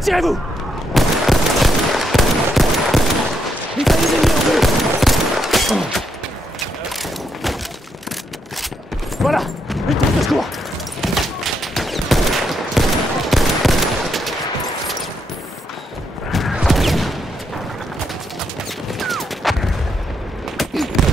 Tirez-vous. En Voilà Une trousse de secours.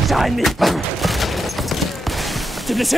Char ennemi T'es blessé?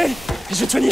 Je vais te soigner.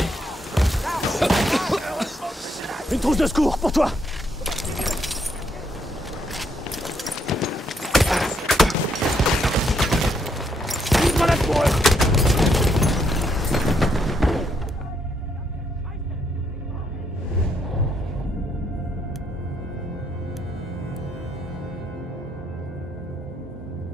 Une trousse de secours pour toi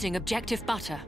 Losing objective butter.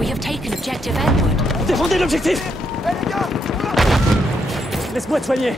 We have taken objective Edward. Défendez l'objectif Laisse-moi te soigner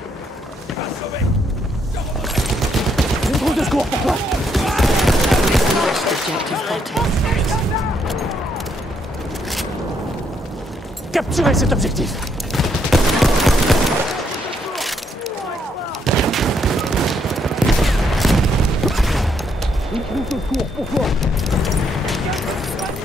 Une trousse de secours pour toi objective butter. Capturez cet objectif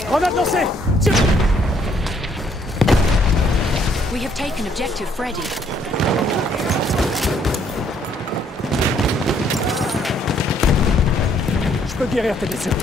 Grenade lancée Tire We have taken objective Freddy. Je peux guérir tes blessures.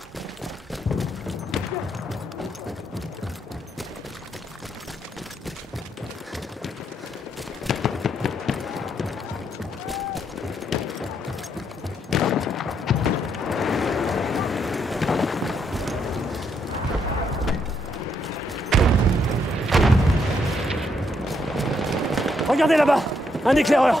Regardez là-bas Un éclaireur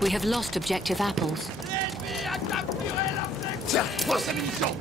We have lost objective apples. Tiens, prends sa munition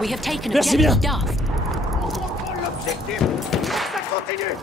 We have taken Merci objective bien. Duff. On l'objectif Ça continue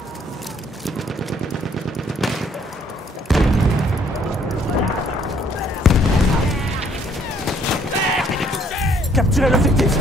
Capturez l'objectif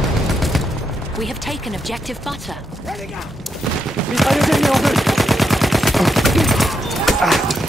We have taken objective butter. Mitrailleuse ennemie en vue We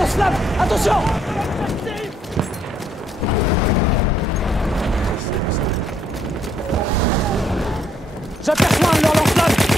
On Attention. J'aperçois un de lance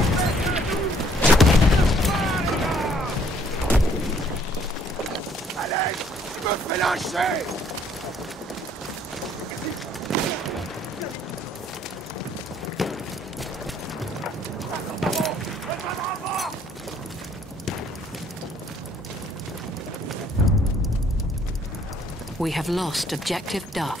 We have lost objective Duff.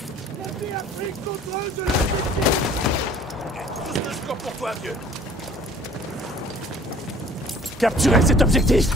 Capturez cet objectif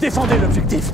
Défendez l'objectif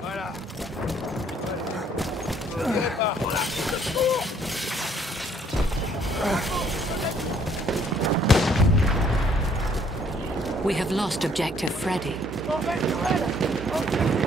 Voilà. Ne vous pas. Voilà. Secours We have lost objective Freddy. Mauvaise nouvelle Objectif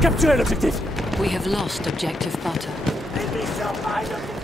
Capturez l'objectif We have lost objective Butter.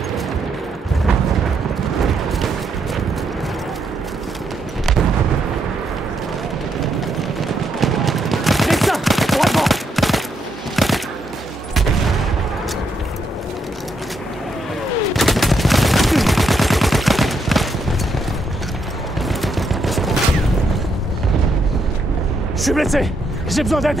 Suis blessé. J'ai besoin d'aide.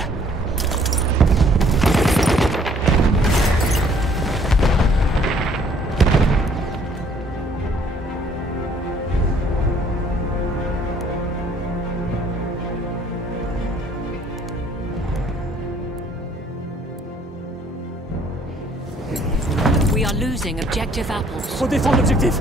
We are losing objective apples. Faut défendre l'objectif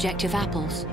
objective apples.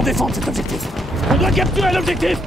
Devons défendre cet objectif. On doit capturer l'objectif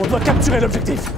On doit capturer l'objectif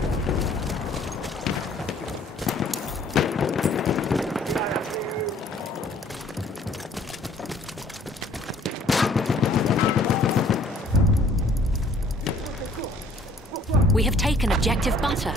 We have taken objective Butter.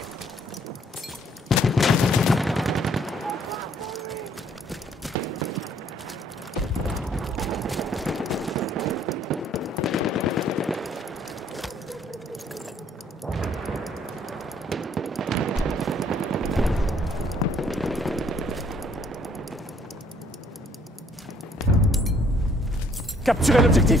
Capturez l'objectif.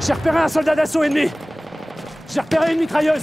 J'ai repéré un soldat d'assaut ennemi. J'ai repéré une mitrailleuse.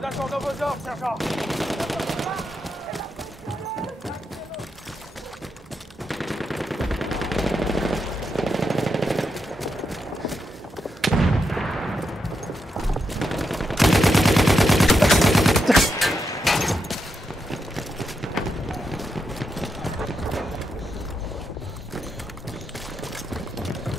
J'attends vos ordres, sergent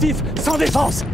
L'objectif sans défense.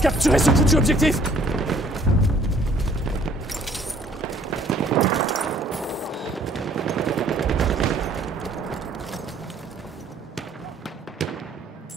Capturez ce foutu objectif.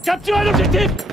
Capturez l'objectif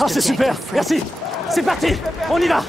Ah, c'est super. objective. Merci. C'est parti. On y va.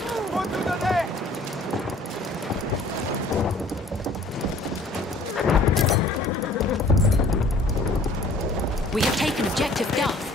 We have taken objective Duff.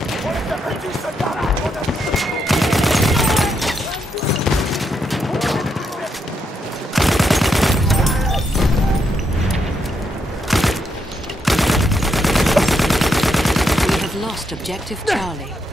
On les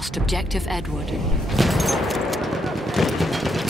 lost objective Edward.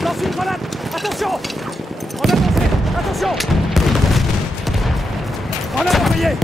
Lance une grenade. Attention. On a lancé Attention. Grenade envoyée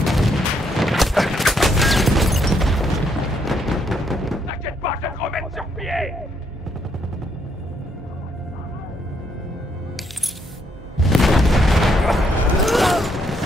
T'inquiète pas, je vais te remettre sur pied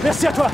Merci à toi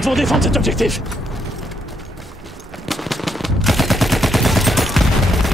Nous devons défendre cet objectif.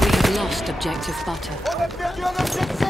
We have lost objective Butter. On a perdu un objectif.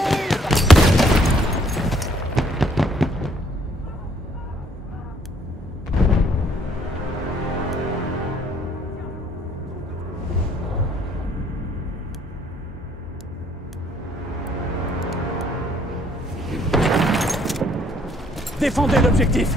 Défendez l'objectif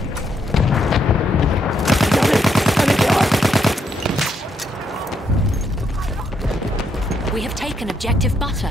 Objective Butter.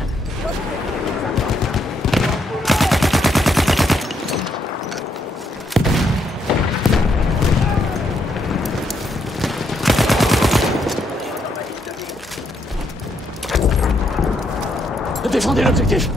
Défendez l'objectif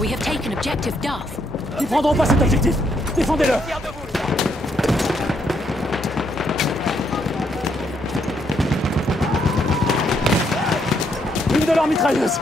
We have taken objective Duff. Ils prendront pas cet objectif Défendez-le. Une de leurs mitrailleuses.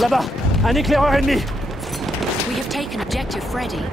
Là-bas Un éclaireur ennemi. We have taken objective Freddy.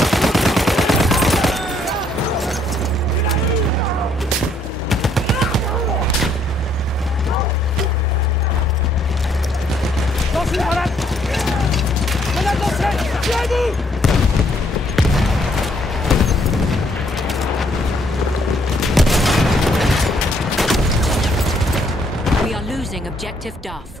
Losing objective Duff.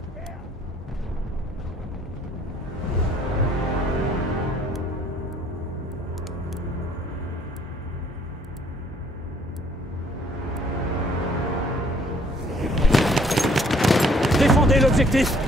Défendez l'objectif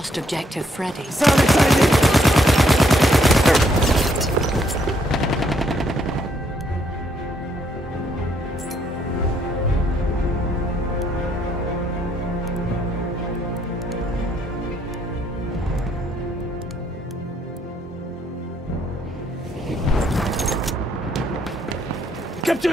lost objective Freddy.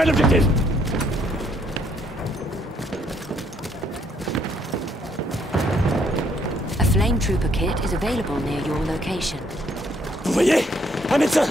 L'objectif trooper kit is available near your location. Vous voyez Un médecin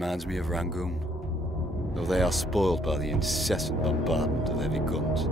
Reminds me of Rangoon, though they are spoiled by the incessant bombardment of heavy guns.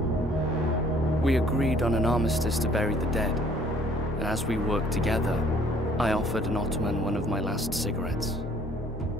We agreed on an armistice to bury the dead, and as we worked together, I offered an Ottoman one of my last cigarettes.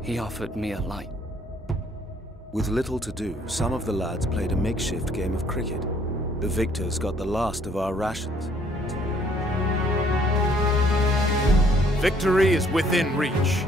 He offered me a light. With little to do, some of the lads played a makeshift game of cricket. The victors got the last of our rations. Victory is within reach.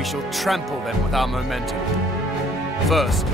We shall trample them with our momentum. First,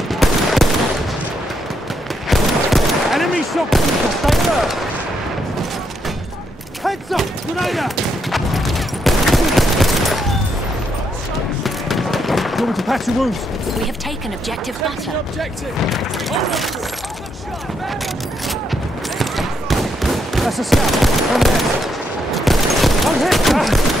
Corre!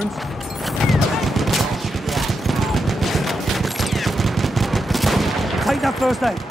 Wounds. Take that first aid.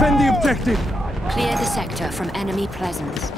Defend the objective. Clear the sector from enemy presence.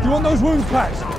Do you want those wounds patched?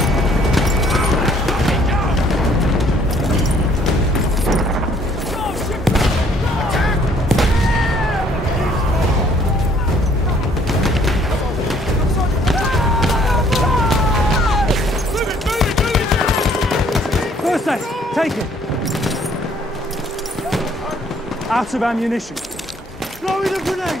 Out of ammunition. Throwing a grenade.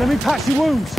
Let me patch your wounds.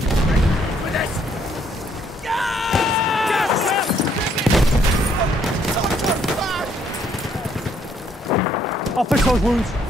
I'll fix those wounds.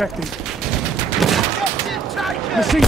Objective. Machine.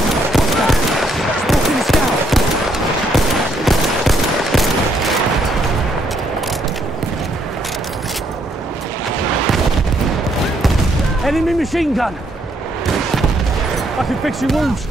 Enemy machine gun. I can fix your wounds.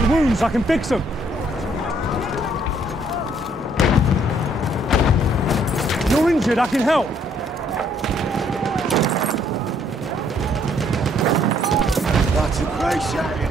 Your wounds, I can fix them. You're injured, I can help. That's appreciated.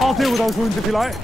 I'll deal with those wounds if you like.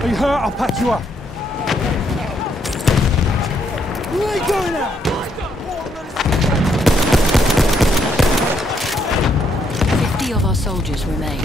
Are you hurt? I'll patch you up. Where are you going now? Of our soldiers remain.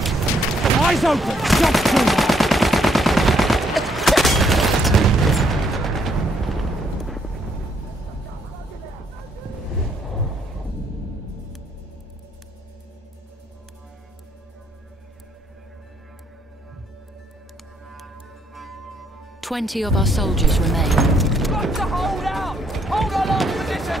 20 of our soldiers remain. Got to hold out! Hold position!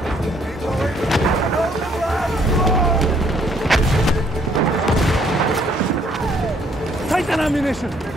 Take that ammunition!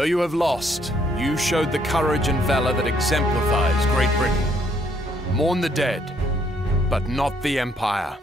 Though you have lost, you showed the courage and valor that exemplifies Great Britain. Mourn the dead, but not the Empire.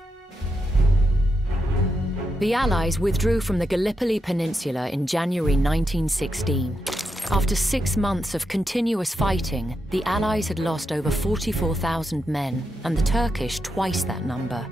The Allies withdrew from the Gallipoli Peninsula in January 1916. After six months of continuous fighting, the Allies had lost over 44,000 men, and the Turkish twice that number.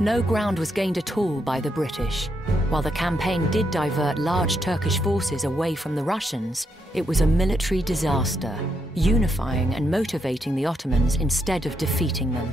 No ground was gained at all by the British. While the campaign did divert large Turkish forces away from the Russians, it was a military disaster, unifying and motivating the Ottomans instead of defeating them.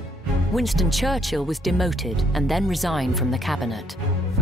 Winston Churchill was demoted and then resigned from the cabinet.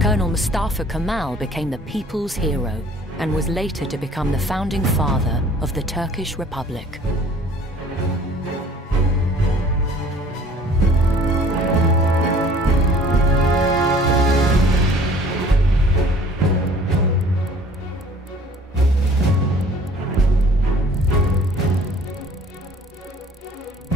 Colonel Mustafa Kemal became the people's hero and was later to become the founding father of the Turkish Republic.